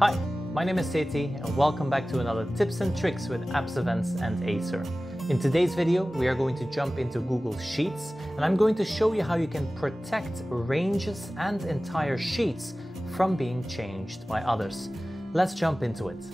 Hi, my name is Sethi and welcome back to another tips and tricks with Apps Events and Acer. In today's video, we are going to jump into Google Sheets and I'm going to show you how you can protect ranges and entire sheets from being changed by others. Let's jump into it.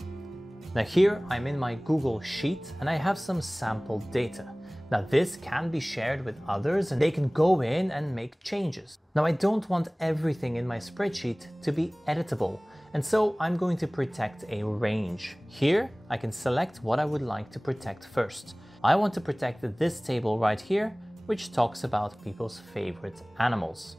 Now here I'm in my Google Sheet and I have some sample data. Now this can be shared with others and they can go in and make changes. Now I don't want everything in my spreadsheet to be editable and so I'm going to protect a range. Here I can select what I would like to protect first. I want to protect this table right here which talks about people's favorite animals.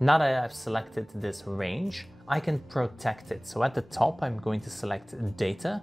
Now that I've selected this range, I can protect it. So at the top, I'm going to select data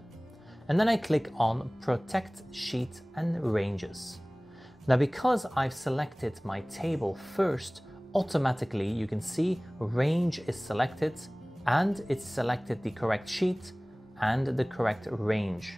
and then I click on protect sheet and ranges. Now because I've selected my table first, automatically you can see range is selected and it's selected the correct sheet and the correct range.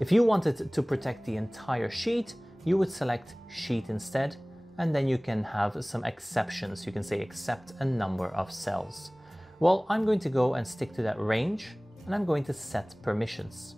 If you wanted to protect the entire sheet, you would select sheet instead and then you can have some exceptions. You can say except a number of cells. Well, I'm going to go and stick to that range and I'm going to set permissions.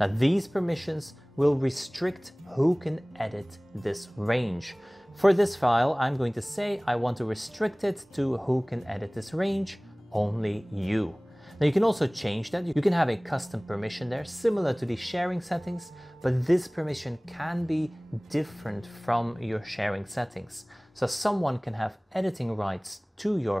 Now these permissions will restrict who can edit this range. For this file, I'm going to say I want to restrict it to who can edit this range, only you. Now you can also change that. You can have a custom permission there, similar to the sharing settings, but this permission can be different from your sharing settings. So someone can have editing rights to your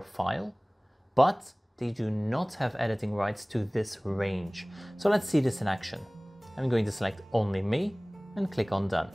file, but they do not have editing rights to this range. So let's see this in action. I'm going to select only me and click on done.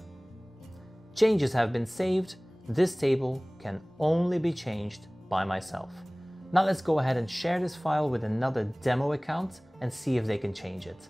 Changes have been saved. This table can only be changed by myself. Now let's go ahead and share this file with another demo account and see if they can change it.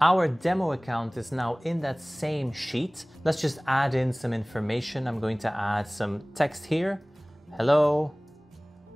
Our demo account is now in that same sheet. Let's just add in some information. I'm going to add some text here. Hello,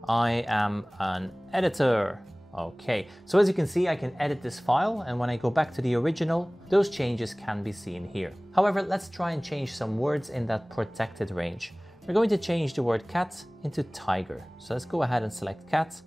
I am an editor. Okay, so as you can see, I can edit this file and when I go back to the original, those changes can be seen here. However, let's try and change some words in that protected range. We're going to change the word cat into tiger. So let's go ahead and select cat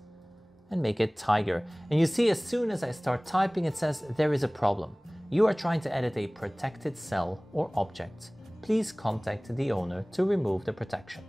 and make it tiger. And you see as soon as I start typing, it says there is a problem. You are trying to edit a protected cell or object. Please contact the owner to remove the protection.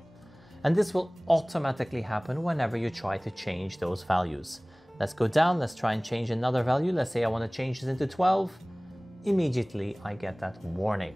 And this will automatically happen whenever you try to change those values. Let's go down, let's try and change another value. Let's say I want to change this into 12. Immediately I get that warning.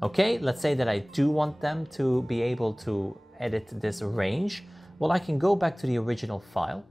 Okay, let's say that I do want them to be able to edit this range. Well, I can go back to the original file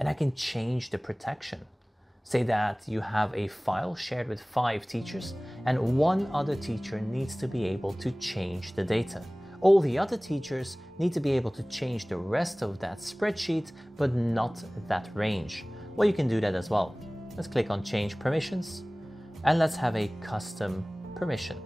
and I can change the protection. Say that you have a file shared with five teachers and one other teacher needs to be able to change the data. All the other teachers need to be able to change the rest of that spreadsheet, but not that range. Well, you can do that as well. Let's click on Change Permissions, and let's have a custom permission.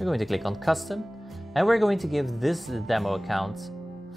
We're going to click on Custom, and we're going to give this demo account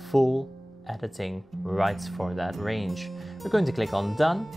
full editing rights for that range. We're going to click on Done.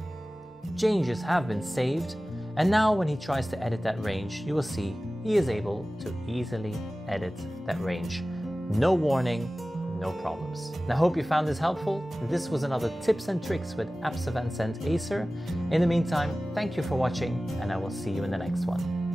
Changes have been saved, and now when he tries to edit that range, you will see he is able to easily edit that range. No warning, no problems. I hope you found this helpful. This was another tips and tricks with Apps Events and Acer. In the meantime, thank you for watching and I will see you in the next one.